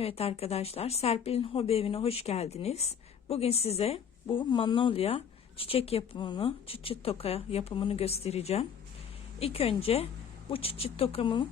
Evet arkadaşlar, Serpil'in hobi evine hoş geldiniz. Bugün size bu Magnolia çiçek yapımını, çıt çıt toka yapımını göstereceğim. İlk önce bu çıt çıt tokamın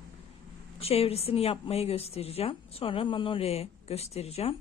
çevresini yapmayı göstereceğim. Sonra Magnolia'yı göstereceğim.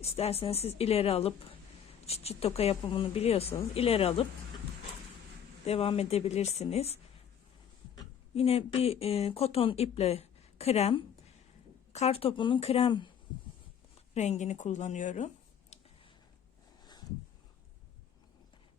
İsterseniz siz ileri alıp çıt çıt toka yapımını biliyorsanız ileri alıp devam edebilirsiniz. Yine bir e, koton iple krem kar topunun krem rengini kullanıyorum.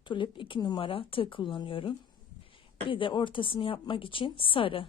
Tulip 2 numara tığ kullanıyorum. Bir de ortasını yapmak için sarı.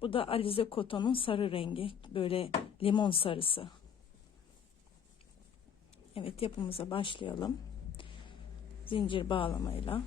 Bu da Alize Koton'un sarı rengi. Böyle limon sarısı. Evet yapımıza başlayalım. Zincir bağlamayla.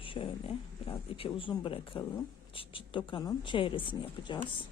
Şöyle biraz ipi uzun bırakalım. Çıt çıt dokanın çevresini yapacağız.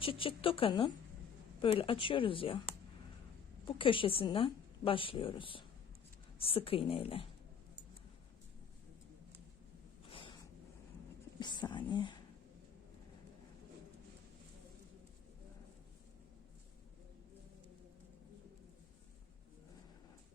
Çıt çıt dokanın böyle açıyoruz ya. Bu köşesinden başlıyoruz. Sık iğneyle. Bir saniye.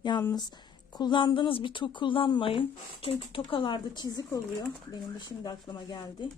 Yalnız kullandığınız bir tığ kullanmayın. Çünkü tokalarda çizik oluyor. Benim de şimdi aklıma geldi.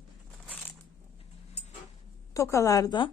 Tokalarda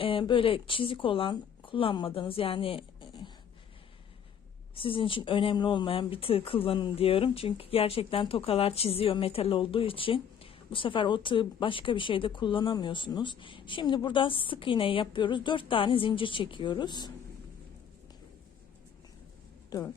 e, böyle çizik olan kullanmadığınız yani e, sizin için önemli olmayan bir tığ kullanın diyorum. Çünkü gerçekten tokalar çiziyor metal olduğu için. Bu sefer o tığ başka bir şeyde kullanamıyorsunuz. Şimdi burada sık iğne yapıyoruz. 4 tane zincir çekiyoruz. 4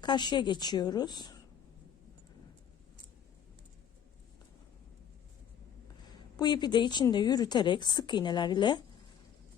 Karşıya geçiyoruz. Bu ipi de içinde yürüterek sık iğneler ile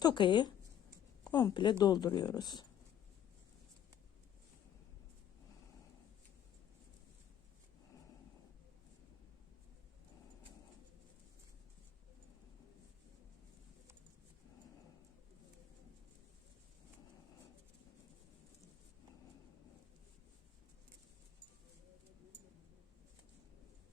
tokayı komple dolduruyoruz.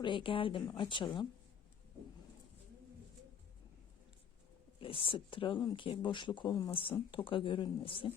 Buraya geldim açalım. Ve sıktıralım ki boşluk olmasın, toka görünmesin.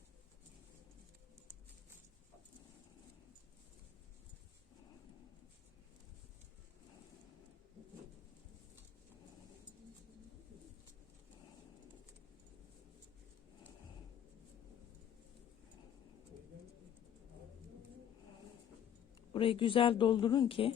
Burayı güzel doldurun ki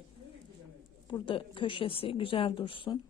Burada köşesi güzel dursun.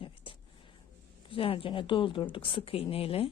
Evet. Güzelce doldurduk sık iğneyle.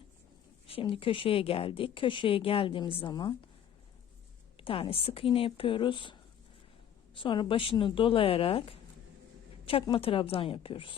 Şimdi köşeye geldik. Köşeye geldiğimiz zaman bir tane sık iğne yapıyoruz. Sonra başını dolayarak çakma trabzan yapıyoruz.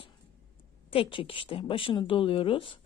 Tek çekişte başını doluyoruz.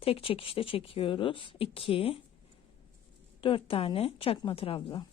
Tek çekişte çekiyoruz. 2 4 tane çakma trabzan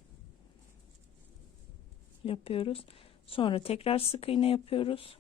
yapıyoruz. Sonra tekrar sık iğne yapıyoruz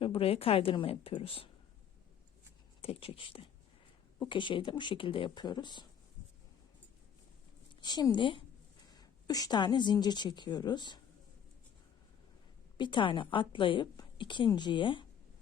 ve buraya kaydırma yapıyoruz. Tek çekişte. Bu köşeyi de bu şekilde yapıyoruz. Şimdi 3 tane zincir çekiyoruz. Bir tane atlayıp ikinciye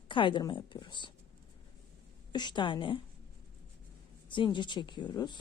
kaydırma yapıyoruz. 3 tane zincir çekiyoruz.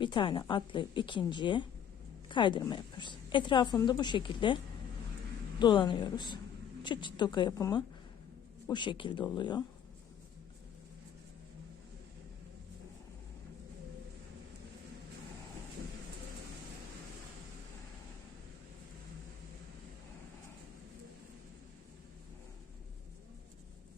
Bir tane atlayıp ikinciye kaydırma yapıyoruz. Etrafında bu şekilde dolanıyoruz. Çıt çıt toka yapımı bu şekilde oluyor.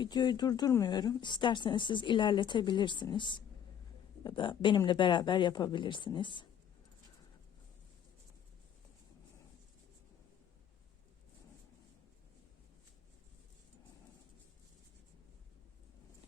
Videoyu durdurmuyorum. İsterseniz siz ilerletebilirsiniz. Ya da benimle beraber yapabilirsiniz.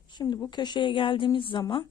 Şimdi bu köşeye geldiğimiz zaman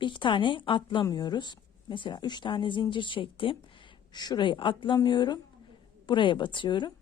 bir tane atlamıyoruz. Mesela üç tane zincir çektim. Şurayı atlamıyorum. Buraya batıyorum.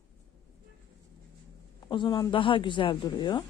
O zaman daha güzel duruyor.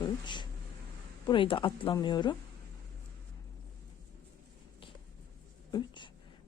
3 Burayı da atlamıyorum. 3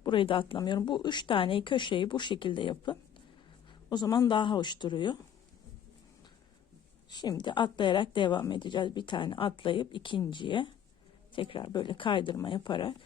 Burayı da atlamıyorum. Bu üç tane köşeyi bu şekilde yapın. O zaman daha hoş duruyor. Şimdi atlayarak devam edeceğiz. Bir tane atlayıp ikinciye tekrar böyle kaydırma yaparak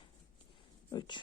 3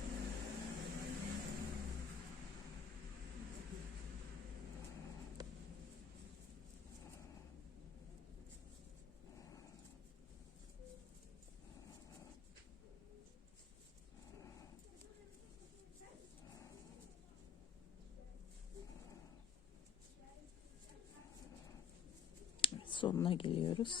sonuna geliyoruz.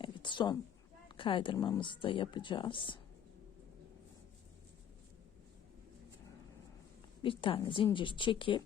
Evet son kaydırmamızı da yapacağız. Bir tane zincir çekip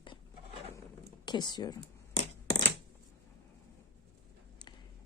kesiyorum.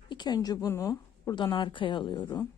İlk önce bunu buradan arkaya alıyorum.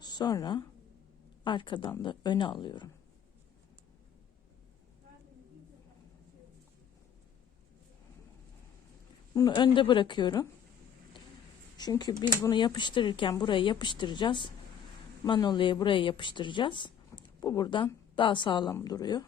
Sonra arkadan da öne alıyorum. Bunu önde bırakıyorum. Çünkü biz bunu yapıştırırken buraya yapıştıracağız. Manolya'yı buraya yapıştıracağız. Bu buradan daha sağlam duruyor.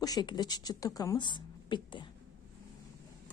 Bu şekilde çıt çıt tokamız bitti.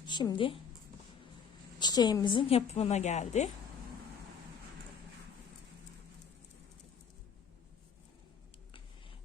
Şimdi çiçeğimizin yapımına geldi.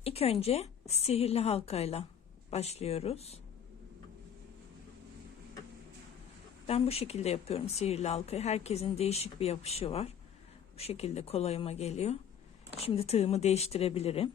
İlk önce sihirli halkayla başlıyoruz. Ben bu şekilde yapıyorum sihirli halkayı. Herkesin değişik bir yapışı var. Bu şekilde kolayıma geliyor. Şimdi tığımı değiştirebilirim.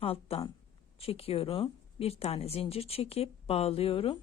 Alttan çekiyorum. Bir tane zincir çekip bağlıyorum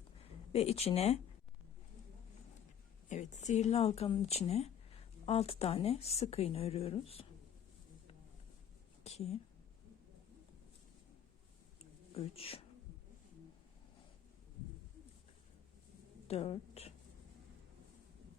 ve içine Evet, sihirli halkanın içine 6 tane sık iğne örüyoruz. 2 3 4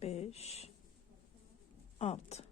5 6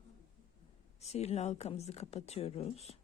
sihirli halkamızı kapatıyoruz.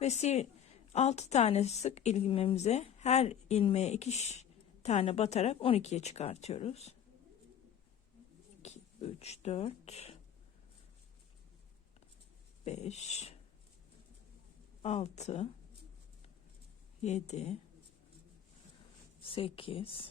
Ve sihir 6 tane sık ilmemize her ilmeğe 2 tane batarak 12'ye çıkartıyoruz. 2 3 4 5 6 7 8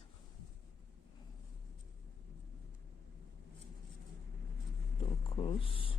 9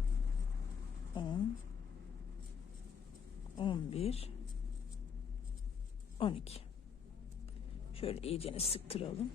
10 11 12 şöyle iyicene sıktıralım.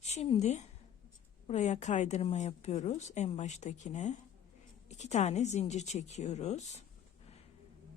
Şimdi buraya kaydırma yapıyoruz en baştakine. İki tane zincir çekiyoruz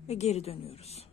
ve geri dönüyoruz.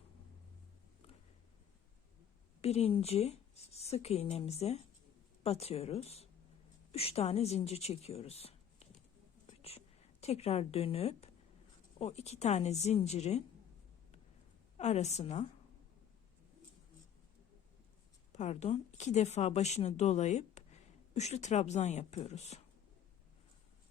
Birinci sık iğnemize batıyoruz. Üç tane zincir çekiyoruz. Üç. tekrar dönüp o iki tane zincirin arasına pardon iki defa başını dolayıp üçlü trabzan yapıyoruz.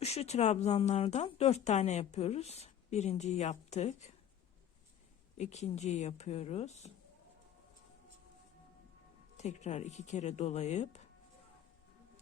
Üçlü trabzanlardan dört tane yapıyoruz. Birinciyi yaptık. ikinciyi yapıyoruz. Tekrar iki kere dolayıp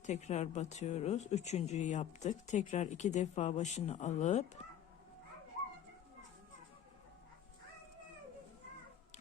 tekrar batıyoruz. Üçüncüyü yaptık. Tekrar iki defa başını alıp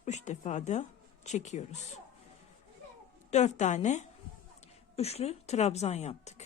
üç defa da çekiyoruz. Dört tane üçlü trabzan yaptık.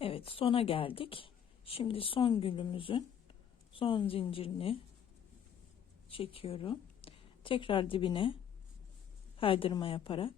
Evet sona geldik. Şimdi son gülümüzün son zincirini çekiyorum. Tekrar dibine kaydırma yaparak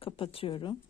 kapatıyorum.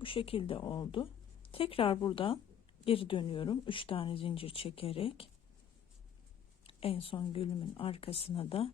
Bu şekilde oldu. Tekrar buradan geri dönüyorum. 3 tane zincir çekerek en son gülümün arkasına da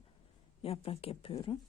yaprak yapıyorum.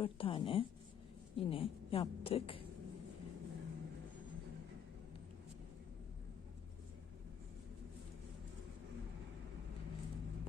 Dört tane yine yaptık.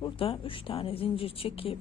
Burada üç tane zincir çekip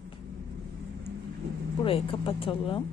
burayı kapatalım.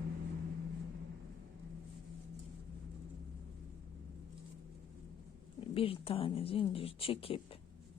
Bir tane zincir çekip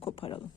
koparalım.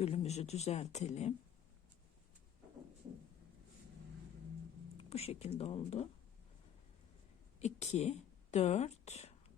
Gülümüzü düzeltelim. Bu şekilde oldu. 2 4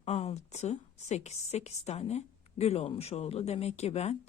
6 8 8 tane gül olmuş oldu. Demek ki ben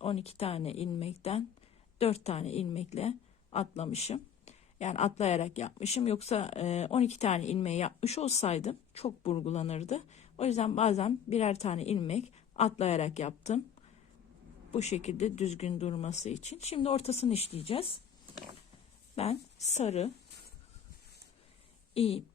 12 tane ilmekten 4 tane ilmekle atlamışım. Yani atlayarak yapmışım. Yoksa 12 tane ilmeği yapmış olsaydım çok burgulanırdı. O yüzden bazen birer tane ilmek atlayarak yaptım bu şekilde düzgün durması için. Şimdi ortasını işleyeceğiz. Ben sarı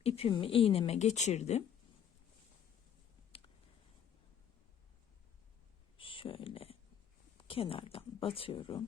ipimi iğneme geçirdim. Şöyle kenardan batıyorum.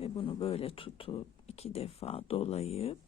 Ve bunu böyle tutup iki defa dolayıp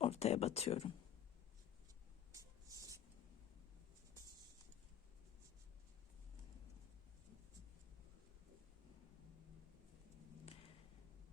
ortaya batıyorum.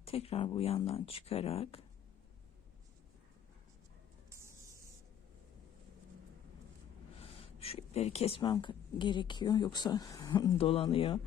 Tekrar bu yandan çıkarak Şu ipleri kesmem gerekiyor yoksa dolanıyor.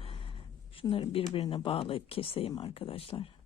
Şunları birbirine bağlayıp keseyim arkadaşlar.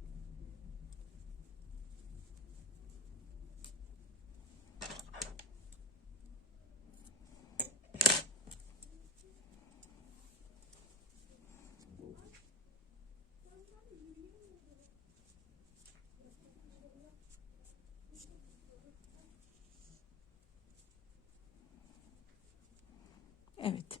Evet.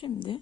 Şimdi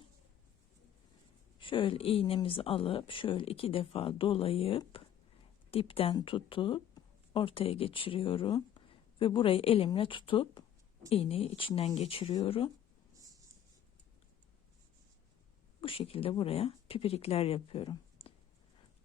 şöyle iğnemizi alıp şöyle iki defa dolayıp dipten tutup ortaya geçiriyorum ve burayı elimle tutup iğneyi içinden geçiriyorum. Bu şekilde buraya pipirikler yapıyorum.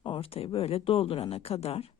Ortayı böyle doldurana kadar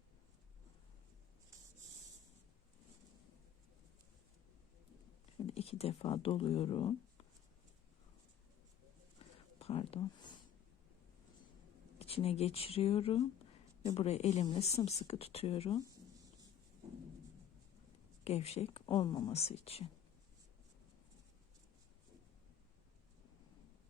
Şöyle iki defa doluyorum. Pardon. İçine geçiriyorum ve burayı elimle sımsıkı tutuyorum. Gevşek olmaması için.